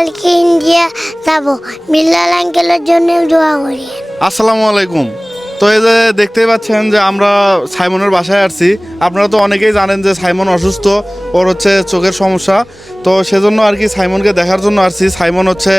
কালকে ইন্ডিয়া যাব। বিল্লাল আঙ্কেলের জন্য দোয়া করি। আসসালামু আলাইকুম। তো এই যে দেখতেই পাচ্ছেন যে আমরা সাইমনের বাসায় আসছি। আপনারা তো অনেকেই জানেন যে সাইমন অসুস্থ ওর হচ্ছে চোখের সমস্যা। তো সেজন্য আর কি সাইমনকে দেখার জন্য আসছি। সাইমন হচ্ছে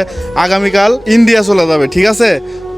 আগামীকাল ইন্ডিয়া চলে যাবে ঠিক আছে?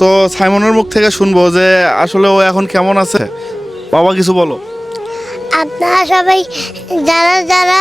তো সাইমনের মুখ থেকে শুনব যে আসলে ও এখন কেমন আছে। বাবা কিছু বলো। আপনারা সবাই যারা যারা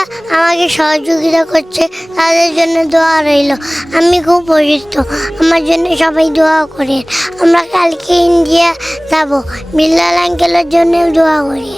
আমাকে সহযোগিতা করছে তাদের জন্য দোয়া রইল। আমি খুব অসুস্থ আমার জন্য সবাই দোয়া করেন আমরা কালকে ইন্ডিয়া যাব। বিল্লাল আঙ্কেলের জন্য দোয়া করি।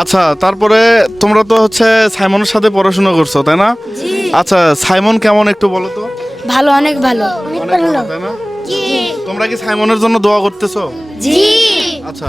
আচ্ছা তারপরে তোমরা তো হচ্ছে সাইমনের সাথে পড়াশোনা করছ তাই না? আচ্ছা সাইমন কেমন একটু বলো তো? ভালো অনেক ভালো। অনেক ভালো, তাই না? তোমরা কি সাইমনের জন্য দোয়া করতেছো? জি। আচ্ছা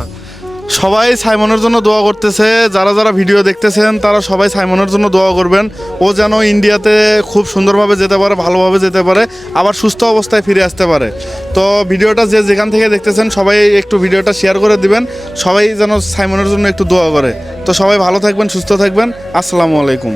সবাই সাইমনের জন্য দোয়া করতেছে। যারা যারা ভিডিও দেখতেছেন, তারা সবাই সাইমনের জন্য দোয়া করবেন। ও যেন ইন্ডিয়াতে খুব সুন্দরভাবে যেতে পারে, ভালোভাবে যেতে পারে, আবার সুস্থ অবস্থায় ফিরে আসতে পারে। তো ভিডিওটা যে যেখান থেকে দেখতেছেন, সবাই একটু ভিডিওটা শেয়ার করে দিবেন। সবাই যেন সাইমনের জন্য একটু দোয়া করে। তো সবাই ভালো থাকবেন, সুস্থ থাকবেন। আসসালামু আলাইকুম।